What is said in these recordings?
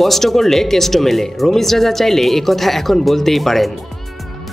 কষ্ট করলে কেষ্ট মেলে। রমিজ রাজা চাইলে একথা এখন বলতেই পারেন।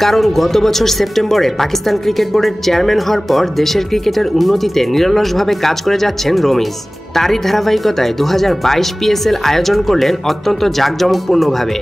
কারণ গত বছর সেপ্টেম্বরে পাকিস্তান ক্রিকেট বোর্ডের চেয়ারম্যান হওয়ার পর দেশের ক্রিকেটের উন্নতিতে নিরলসভাবে কাজ করে যাচ্ছেন রমিজ। তারই ধারাবাহিকতায় দু হাজার বাইশ পিএসএল আয়োজন করলেন অত্যন্ত জাঁকজমকপূর্ণভাবে।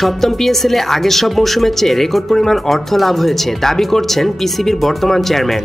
সপ্তম পিএসএলে আগের সব মৌসুমের চেয়ে রেকর্ড পরিমাণ অর্থ লাভ হয়েছে দাবি করছেন পিসিবির বর্তমান চেয়ারম্যান।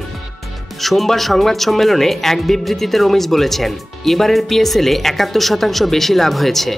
সোমবার সংবাদ সম্মেলনে এক বিবৃতিতে রমিজ বলেছেন, এবারের পিএসএলে একাত্তর শতাংশ বেশি লাভ হয়েছে।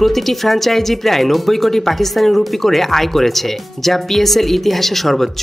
প্রতিটি ফ্র্যাঞ্চাইজি প্রায় নব্বই কোটি পাকিস্তানি রুপি করে আয় করেছে, যা পিএসএল ইতিহাসে সর্বোচ্চ।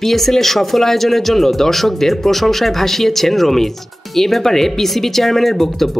পিএসএল এর সফল আয়োজনের জন্য দর্শকদের প্রশংসায় ভাসিয়েছেন রমিজ। এ ব্যাপারে পিসিবি চেয়ারম্যানের বক্তব্য।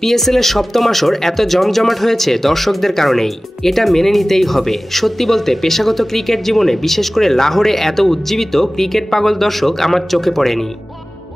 পিএসএল এর সপ্তম আসর এত জমজমাট হয়েছে দর্শকদের কারণেই। এটা মেনে নিতেই হবে। সত্যি বলতে, পেশাগত ক্রিকেট জীবনে বিশেষ করে লাহোরে এত উজ্জীবিত ক্রিকেট পাগল দর্শক আমার চোখে পড়েনি।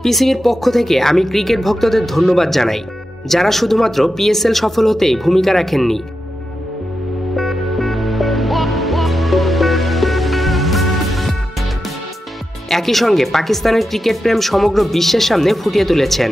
পিসিবির পক্ষ থেকে আমি ক্রিকেট ভক্তদের ধন্যবাদ জানাই। যারা শুধুমাত্র পিএসএল সফল হতেই ভূমিকা রাখেননি। একই সঙ্গে পাকিস্তানের ক্রিকেট প্রেম সমগ্র বিশ্বের সামনে ফুটিয়ে তুলেছেন।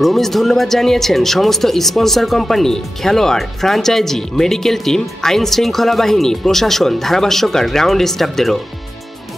রমিজ ধন্যবাদ জানিয়েছেন সমস্ত স্পন্সর কোম্পানি, খেলোয়াড়, ফ্রাঞ্চাইজি, মেডিকেল টিম, আইন শৃঙ্খলা বাহিনী, প্রশাসন, ধারাভাষ্যকার, গ্রাউন্ড স্টাফদেরও।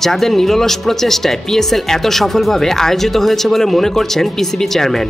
যাদের নিরলস প্রচেষ্টায় পিএসএল এত সফলভাবে আয়োজিত হয়েছে বলে মনে করছেন পিসিবি চেয়ারম্যান।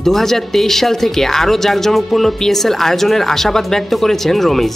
দু হাজার তেইশ সাল থেকে আরও জাঁকজমকপূর্ণ পিএসএল আয়োজনের আশাবাদ ব্যক্ত করেছেন রমিজ